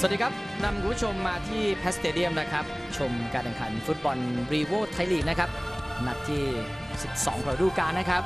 สวัสดีครับ นำคุณผู้ชมมาที่แพสเตเดียมนะครับ ชมการแข่งขันฟุตบอลรีโวไทยลีกนะครับ นัดที่ 12ของฤดูกาลนะครับ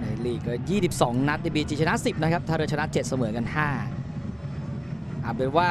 ในลีกก็ 22 นัดบีจีชนะ 10 นะครับถ้าเรือชนะ 7 เสมอกัน 5เอาเป็นว่า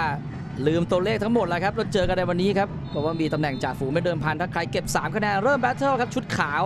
ลืมตัวเลขทั้งหมดแล้วครับ เราเจอกันในวันนี้ครับบอกว่ามีตำแหน่งจ่าฝูงไม่เดิมพัน ถ้าใครเก็บ 3 คะแนน เริ่มแบทเทิลครับ ชุดขาว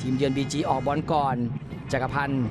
ทีมเยือน BG ออกบอลก่อน จักรพันธ์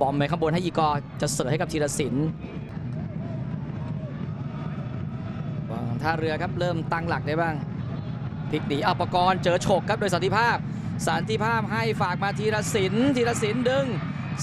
บอมไปข้างบนให้อีกอจะเสิร์ฟให้กับธีรศิลป์ วัง ท่าเรือครับเริ่มตั้งหลักได้บ้างพลิกหนีอัปกรณ์เจอฉกครับโดยสันติภาพ สันติภาพให้ฝากมาธีรศิลป์ธีรศิลป์ดึง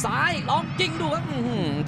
ซ้ายลองยิงดูครับ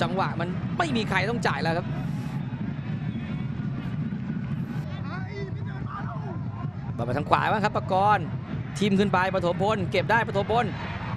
จังหวะมันไม่มีใครต้องจ่ายแล้วครับบอลไปทางขวาบ้างครับปกรณ์ทีมขึ้นไปปฐมพลเก็บได้ปฐมพล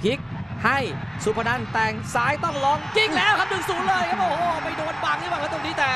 พลิกให้สุพนันแต่งซ้ายต้องลองยิงแล้วครับดึงศูนย์เลยครับโอ้โหไม่โดนบังหรือเปล่าครับตรงนี้แต่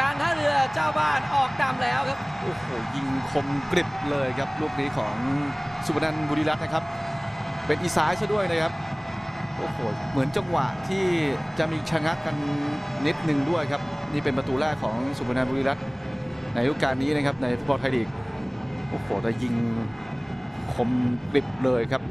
การท่าเรือเจ้าบ้านออกนำแล้วครับ โอ้โห ยิงคมกริบเลยครับ ลูกนี้ของสุพนันบุรีรัตน์นะครับ เป็นอีซ้ายซะด้วยนะครับ โอ้โห เหมือนจังหวะที่จะมีชะงักกันนิดหนึ่งด้วยครับ นี่เป็นประตูแรกของสุพนันบุรีรัตน์ในฤดูกาลนี้นะครับในฟุตบอลไทยลีก โอ้โหแต่ยิงคมกริบเลยครับ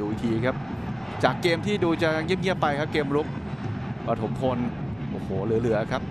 ดูอีกทีครับ จากเกมที่ดูจะเงียบๆไปครับเกมรุกปฐมพล โอ้โห เหลือๆครับ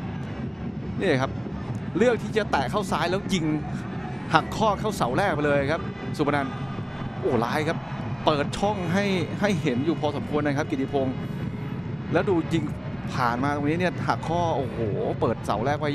นี่ครับเลือกที่จะแตะเข้าซ้ายแล้วยิงหักข้อเข้าเสาแรกไปเลยครับ สุพนันโอ้ร้ายครับ เปิดช่องให้ให้เห็นอยู่พอสมควรนะครับ กิติพงศ์แล้วดูยิงผ่านมาตรงนี้เนี่ยหักข้อโอ้โห เปิดเสาแรกไว้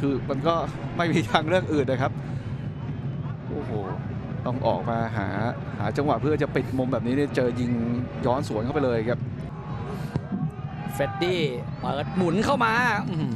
คือมันก็ไม่มีทางเลือกอื่นนะครับโอ้โหต้องออกมาหาหาจังหวะเพื่อจะปิดมุมแบบนี้เนี่ยเจอยิงย้อนสวนเข้าไปเลยครับ เฟดดี้เปิดหมุนเข้ามา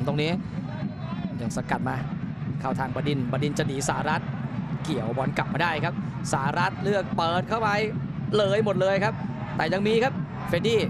ตรงนี้ยังสกัดมา เข้าทางบดินบดินจะหนีสารัตเกี่ยวบอลกลับมาได้ครับ สารัตเลือกเปิดเข้าไปเลยหมดเลยครับ แต่ยังมีครับเฟดดี้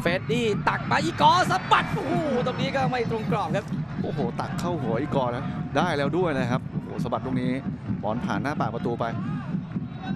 เฟดดี้ตักมาอีกอสะบัดโอ้โหตรงนี้ก็ไม่ตรงกรอบครับโอ้โห ตักเข้าหัวอีกก่อนนะได้แล้วด้วยนะครับโอ้โหสะบัดตรงนี้บอลผ่านหน้าปากประตูไป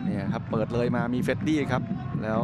เนี่ยครับเปิดเลยมามีเฟดดี้ครับ แล้ว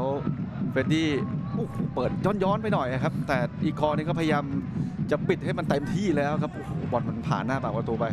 เฟดดี้ โอ้โหเปิดย้อนๆไปหน่อยครับ แต่อีคอนี่ก็พยายามจะปิดให้มันเต็มที่แล้วครับโอ้โหบอลมันผ่านหน้าปากประตูไป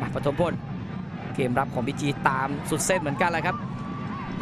มาปฐมพลเกมรับของบีจีตามสุดเส้นเหมือนกันเลยครับ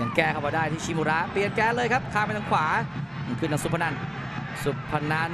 ยังแก้เข้ามาได้ที่ชิมุระเปลี่ยนแกนเลยครับข้ามไปทางขวาขึ้นทางสุพนันสุพนัน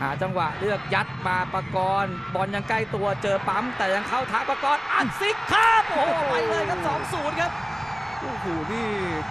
หาจังหวะเลือกยัดมาประกรณ์บอลยังใกล้ตัวเจอปั๊ม แต่ยังเข้าทาประกรณ์อัดซิกครับโอ้โหไปเลยครับ2-0ครับ โอ้โหนี่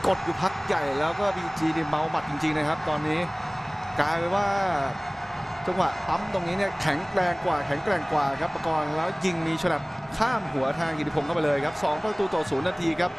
กดอยู่พักใหญ่แล้วก็บีจีนี่เมาหมัดจริงๆนะครับ ตอนนี้กลายเป็นว่าจังหวะปั๊มตรงนี้เนี่ยแข็งแกร่งกว่าแข็งแกร่งกว่าครับประกรณ์แล้วยิงมีฉลับข้ามหัวทางกิติพงศ์เข้าไปเลยครับ2ประตูต่อศูนย์นาทีครับ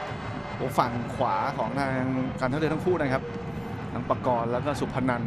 ฝั่งขวาของทางการท่าเรือทั้งคู่นะครับทั้งประกรณ์แล้วก็สุพนัน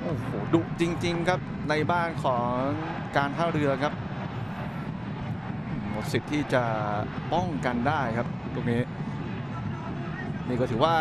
โอ้โหดุจริง ๆ ครับในบ้านของการท่าเรือครับ ดสิทธิ์ที่จะป้องกันได้ครับตรงนี้นี่ก็ถือว่า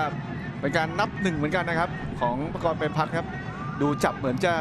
เป็นการนับหนึ่งเหมือนกันนะครับ ของประกรณ์เป็นพักครับ ดูจับเหมือนจะ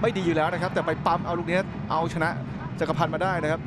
ไม่ดีอยู่แล้วนะครับ แต่ไปปั๊มเอาลูกนี้เอาชนะจักรพันธ์มาได้นะครับ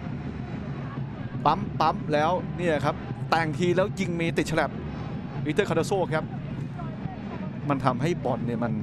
ปั๊มปั๊มแล้วเนี่ยครับแต่งทีแล้วยิงมีติดฉลับวิเตอร์คาร์โดโซครับ มันทำให้บอลเนี่ยมัน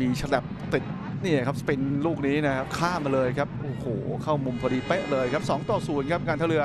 มีฉลับติด นี่ครับสปินลูกนี้นะครับข้ามมาเลยครับโอ้โหเข้ามุมพอดีเป๊ะเลยครับ 2 ต่อ0ครับการท่าเรือ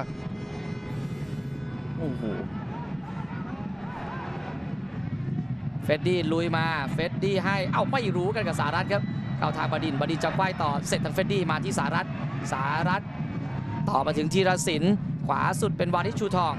โอ้โหเฟดดี้ลุยมาเฟดดี้ให้เอ้าไม่รู้กันกับสารัตครับเข้าทางบดินทร์บดินทร์จะไขว้ต่อเสร็จทางเฟดดี้มาที่สารัตสารัตต่อมาถึงธีรศิลป์ขวาสุดเป็นวาริชชูทอง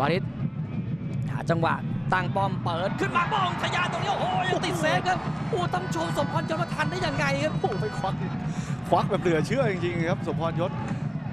วาริช หาจังหวะตั้งป้อมเปิดขึ้นมาบองทะยานตรงนี้โอ้โหยังติดเซฟครับโอ้ต้องชมสมพรจรทันได้ยังไงครับโอ้ไปควักควักแบบเหลือเชื่อจริงๆครับสมพรยศ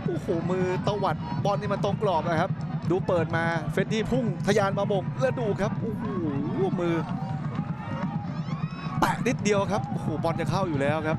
โอ้โหมือตวัดบอลนี่มันตรงกรอบนะครับ ดูเปิดมาเฟดดี้พุ่งทะยานมาบ่งแล้วดูครับโอ้โหมือแตะนิดเดียวครับโอ้โหบอลจะเข้าอยู่แล้วครับ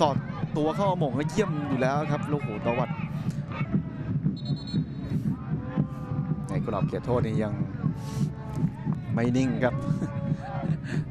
สอดตัวเข้ามาหม่งก็เยี่ยมอยู่แล้วครับโอ้โหตวัดใน กรอบเขตโทษนี่ยังไม่นิ่งครับ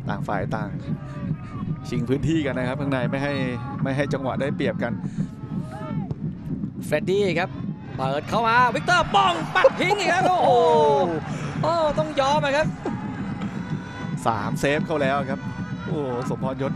ต่างฝ่ายต่าง ชิงพื้นที่กันนะครับ ข้างในไม่ให้ไม่ให้จังหวะได้เปรียบกันเฟรดดี้ครับ เปิดเข้ามา วิกเตอร์ป้องปัดทิ้งอีกแล้วโอ้โหโอ้ต้องยอมนะครับสามเซฟเข้าแล้วครับ โอ้สมพรยศ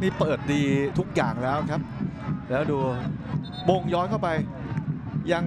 นี่เปิดดีทุกอย่างแล้วครับ แล้วดูโมงย้อนเข้าไป ยัง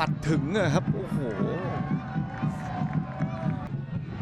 ปัดถึงอะครับโอ้โห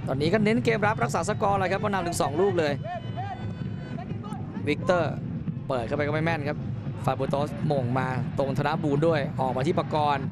ตอนนี้ก็เน้นเกมรับรักษาสกอร์เลยครับเพราะนำถึง2ลูกเลยวิกเตอร์เปิดเข้าไปก็ไม่แม่นครับฟาบูโตสหม่งมาตรงธนบูรณ์ด้วยออกมาที่ปากรณ์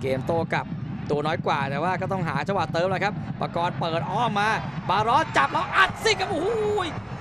เกมโต้กลับตัวน้อยกว่าแต่ว่าก็ต้องหาจังหวะเติมแหละครับปากรณ์เปิดอ้อมมาบารอสจับแล้วอัดสิครับโอ้โห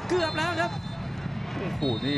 เกือบแล้วครับโอ้โหนี่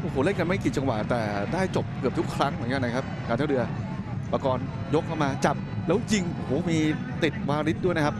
โอ้โหเล่นกันไม่กี่จังหวะแต่ได้จบเกือบทุกครั้งเหมือนกันนะครับการเท่าเรือ ประกรณ์ยกเข้ามาจับแล้วยิงโอ้โหมีติดวาริสด้วยนะครับ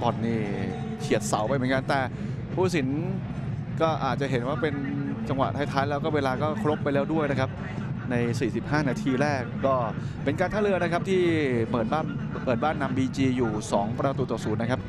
บอลนี่เฉียดเสาไปเหมือนกันแต่ผู้สินก็อาจจะเห็นว่าเป็นจังหวะท้ายๆแล้วก็เวลาก็ครบไปแล้วด้วยนะครับ ใน 45 นาทีแรกก็เป็นการท่าเรือนะครับที่เปิดบ้านเปิดบ้านนำ BG อยู่ 2 ประตูต่อศูนย์นะครับ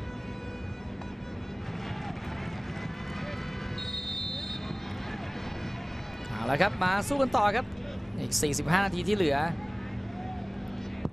เอาละครับมาสู้กันต่อครับ อีก 45 นาทีที่เหลือ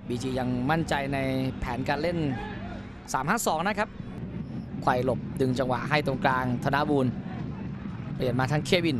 BG ยังมั่นใจในแผนการเล่น 3-5-2 นะครับไขว่หลบดึงจังหวะให้ตรงกลางธนบูรณ์เปลี่ยนมาทางเควิน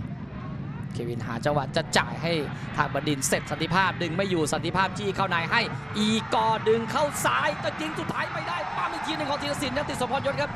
เควินหาจังหวะจะจ่ายให้ทางบดินเสร็จสันติภาพดึงไม่อยู่สันติภาพจี้เข้าในให้ อีกอดึงเข้าซ้ายแต่ยิงสุดท้ายไม่ได้ป้ามอีกทีหนึ่งของธีรศิลป์นะติดสมพรยศครับ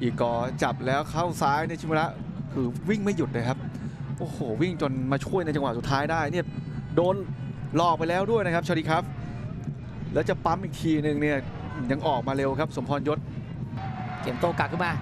อีกอร์จับแล้วเข้าซ้ายในชิมระคือวิ่งไม่หยุดเลยครับ โอ้โห วิ่งจนมาช่วยในจังหวะสุดท้ายได้เนี่ยโดนหลอกไปแล้วด้วยนะครับชาดีครับ แล้วจะปั๊มอีกทีหนึ่งเนี่ยยังออกมาเร็วครับ สมพรยศเกมโต้กลับขึ้นมา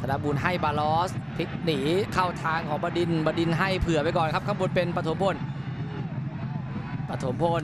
ธนบุญให้บาลอสพลิกหนีเข้าทางของบดินบดินให้เผื่อไปก่อนครับ ข้างบนเป็นปฐมพลปฐมพล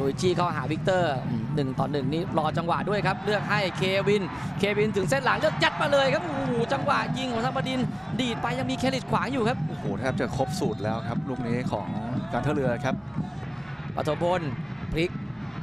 ลุยจี้เข้าหาวิกเตอร์อืมหนึ่งต่อหนึ่งนี่รอจังหวะด้วยครับ เลือกให้เควิน เควินถึงเส้นหลังเลือกยัดมาเลยครับ โอ้โห จังหวะยิงของทางบดินทร์ดีดไปยังมีเคลิดขวางอยู่ครับ โอ้โห แทบจะครบสูตรแล้วครับ ลูกนี้ของการท่าเรือครับปฐมพลพลิก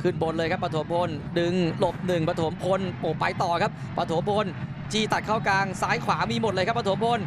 ขึ้นบนเลยครับปฐมพลดึงหลบหนึ่งปฐมพลโอ้ไปต่อครับปฐมพลจีตัดเข้ากลางซ้ายขวามีหมดเลยครับปฐมพล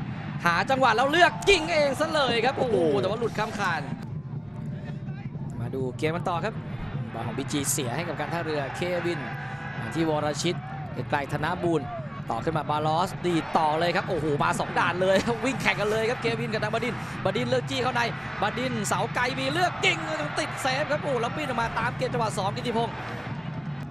หาจังหวะแล้วเลือกยิงเองซะเลยครับโอ้โหโอ้โหแต่ว่าหลุดข้ามคานมาดูเกมมันต่อครับ บอลของบีจีเสียให้กับการท่าเรือเควิน ที่วรชิตไกลธนบูรณ์ต่อขึ้นมาบาลอสดีต่อเลยครับ โอ้โห มาสองด่านเลย วิ่งแข่งกันเลยครับเควินกับทางบดินบดินเลือกจี้เข้าในบดินเสาไกลมีเลือกยิงติดเซฟครับโอ้แล้วปีนออกมาตามเกมจังหวะสองกิติพงศ์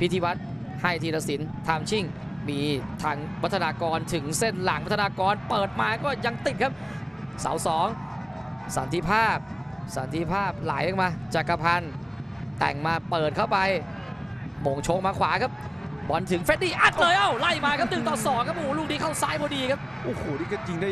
พิธีวัตรให้ธีรศิลป์ทามชิ่ง มีทางวัฒนากรถึงเส้นหลังวัฒนากรเปิดมาก็ยังติดครับ เสาสองสันติภาพ สันติภาพไหลออกมาจักรพันธ์แต่งมาเปิดเข้าไปโมงโชงมาขวาครับ บอลถึงเฟดดี้อัดเลยเอ้าไล่มาครับตึงต่อสองครับโอ้ลูกนี้เข้าซ้ายพอดีครับโอ้โหนี่ก็ยิงได้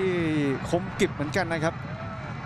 คมกริบเหมือนกันนะครับ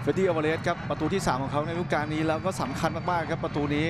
เฟดดี้อลวาเลสครับประตูที่ 3 ของเขาในฤดูกาลนี้แล้วก็สำคัญมากๆครับประตูนี้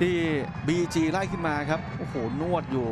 ที่ BG ไล่ขึ้นมาครับโอ้โหนวดอยู่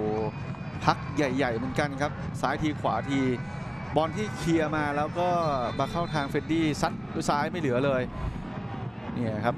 พักใหญ่ๆเหมือนกันครับซ้ายทีขวาทีบอลที่เคลียร์มาแล้วก็มาเข้าทางเฟดดี้ซัดด้วยซ้ายไม่เหลือเลย เนี่ยครับ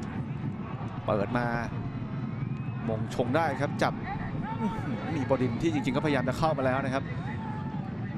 เปิดมามงชงได้ครับจับมีบอดินที่จริงๆก็พยายามจะเข้ามาแล้วนะครับ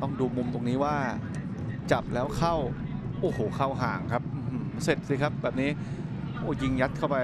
ต้องดูมุมตรงนี้ว่าจับแล้วเข้า โอ้โห เข้าห่างครับ เสร็จสิครับแบบนี้ โอ้ยิงยัดเข้าไป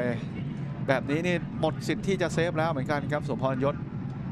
แบบนี้นี่หมดสิทธิ์ที่จะเซฟแล้วเหมือนกันครับสมพรยศ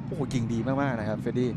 โอ้ยิงดีมากๆนะครับเฟรดดี้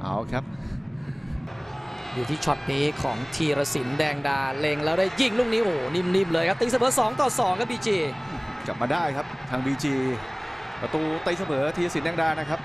เอาครับ อยู่ที่ช็อตนี้ของธีรศิลป์แดงดาเล็งแล้วได้ยิงลูกนี้โอ้โหนิ่มๆเลยครับตีเสมอ2ต่อ2ครับบีจีกลับมาได้ครับทาง BG ประตูตีเสมอทีรสินแดงดานะครับ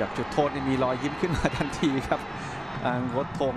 จากจุดโทษนี่มีรอยยิ้มขึ้นมาทันทีครับทางรถธง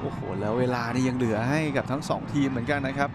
โอ้โหแล้วเวลานี่ยังเหลือให้กับทั้งสองทีมเหมือนกันนะครับ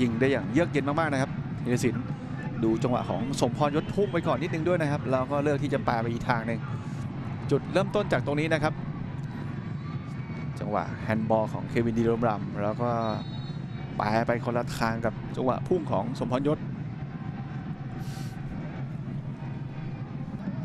ยิงได้อย่างเยือกเย็นมากๆนะครับทีรสิน ดูจังหวะของสมพรยศพุ่งไปก่อนนิดนึงด้วยนะครับ แล้วก็เลือกที่จะปาไปอีกทางหนึ่งจุดเริ่มต้นจากตรงนี้นะครับ จังหวะแฮนด์บอลของเควินดีรมรัมแล้วก็ปาไปคนละทางกับจังหวะพุ่งของสมพรยศ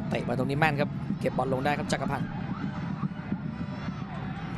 เตะมาตรงนี้แม่นครับ เก็บบอลลงได้ครับจักรพันธ์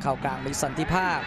เข้ากลางมีสันติภาพ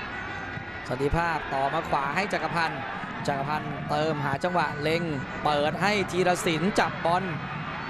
สันติภาพต่อมาขวาให้จักรพันธ์ จักรพันธ์เติมหาจังหวะเล็ง เปิดให้ธีรศิลป์จับบอล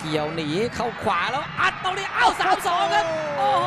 เกี่ยวหนีเข้าขวาแล้วอัดตรงนี้เอ้าสามสองครับ โอ้โห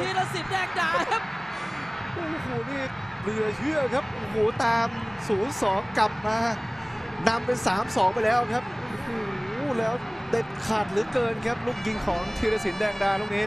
ธีรศิลป์แดงดาครับโอ้โหนี่เหลือเชื่อครับโอ้โหตาม 0-2 กลับมานำเป็น 3-2 ไปแล้วครับโอ้โหแล้วเด็ดขาดเหลือเกินครับลูกยิงของธีรศิลป์แดงดาลูกนี้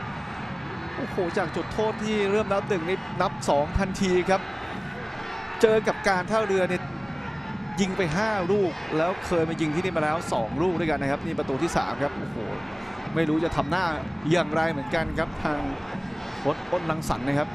โอ้โหจากจุดโทษที่เริ่มนับหนึ่งนี่นับสองทันทีครับ เจอกับการท่าเรือเนี่ย ยิงไป 5 ลูก แล้วเคยมายิงที่นี่มาแล้ว 2 ลูกด้วยกันนะครับ นี่ประตูที่ 3 ครับ โอ้โห ไม่รู้จะทำหน้าอย่างไรเหมือนกันครับ ทางโค้ชอ้นลังสรรค์นะครับ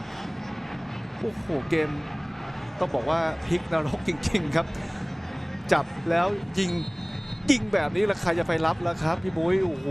โอ้โห เกมต้องบอกว่าพลิกนรกจริง ๆ ครับ จับแล้วยิงยิงแบบนี้ล้วใครจะไปรับล่ะครับ พี่บุ้ยโอ้โห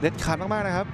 เด็ดขาดมากๆนะครับ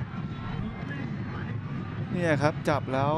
เนี่ยครับจับแล้ว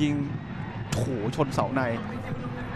ยิงโถูชนเสาใน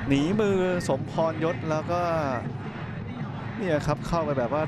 หนีมือสมพรยศแล้วก็เนี่ยครับเข้าไปแบบว่า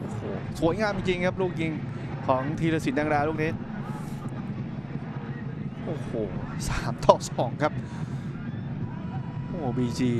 โอ้โหสวยงามจริงครับลูกยิงของธีรศิลป์ดังดาลูกนี้โอ้โหสามต่อสองครับ โอ้บีจี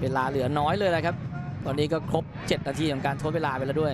เวลาเหลือน้อยเลยนะครับ ตอนนี้ก็ครบ 7 นาทีของการทดเวลาไปแล้วด้วย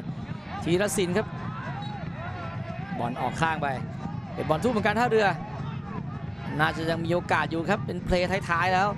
ธีรศิลป์ครับ บอลออกข้างไป เป็นบอลทุ่มของการท่าเรือ น่าจะยังมีโอกาสอยู่ครับเป็นเพลย์ท้ายๆแล้ว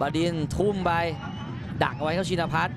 บดินทุ่มไป ดักเอาไว้เข้าชินพัฒน์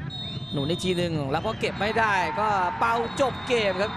หนุนอีกทีหนึ่งแล้วพอเก็บไม่ได้ก็เป่าจบเกมครับ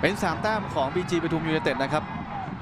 เป็น 3 แต้มของ BG ปทุมยูไนเต็ดนะครับ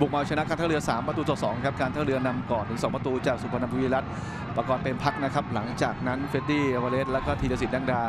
บุกมาชนะการท่าเรือ 3 ประตูต่อ2ครับการท่าเรือนำก่อนถึง 2 ประตูจากสุพรรณบุรีรัตน์ประกอบเป็นพักนะครับ หลังจากนั้นเฟดดี้อวเลสแล้วก็ธีรศิลป์ดังดา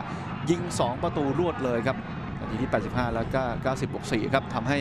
ยิง 2 ประตูรวดเลยครับนาทีที่ 85 แล้วก็ 90บวก4ครับทำให้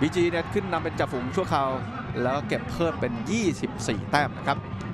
BG เนี่ยขึ้นนำเป็นจ่าฝูงชั่วคราว แล้วก็เก็บเพิ่มเป็น 24 แต้มนะครับ